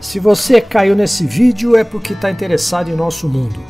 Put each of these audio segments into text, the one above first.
Se você caiu nesse vídeo é porque está interessado em nosso mundo.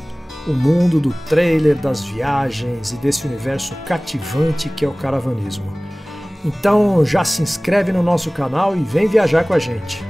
O mundo do trailer, das viagens e desse universo cativante que é o caravanismo. Então já se inscreve no nosso canal e vem viajar com a gente.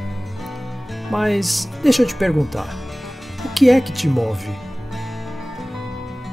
Mas deixa eu te perguntar, o que é que te move?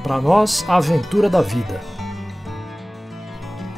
Para nós, a aventura da vida.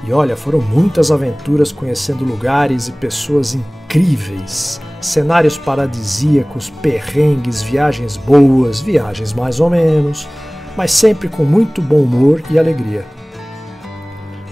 E olha, foram muitas aventuras conhecendo lugares e pessoas incríveis cenários paradisíacos, perrengues, viagens boas, viagens mais ou menos, mas sempre com muito bom humor e alegria.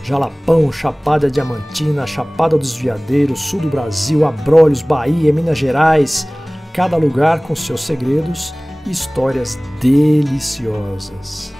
Jalapão, Chapada Diamantina, Chapada dos Veadeiros, Sul do Brasil, Abrolhos, Bahia, Minas Gerais, cada lugar com seus segredos e histórias deliciosas.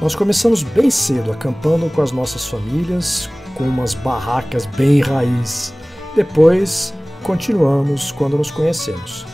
Nós começamos bem cedo acampando com as nossas famílias, com umas barracas bem raiz. Depois continuamos quando nos conhecemos.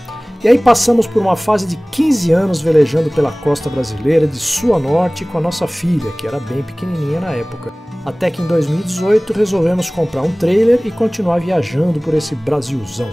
E aí passamos por uma fase de 15 anos velejando pela costa brasileira de sul a norte com a nossa filha, que era bem pequenininha na época. Até que em 2018 resolvemos comprar um trailer e continuar viajando por esse Brasilzão.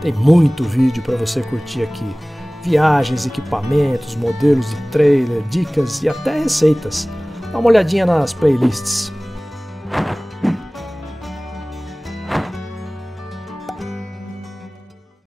Tem muito vídeo para você curtir aqui. Viagens, equipamentos, modelos de trailer, dicas e até receitas. Dá uma olhadinha nas playlists.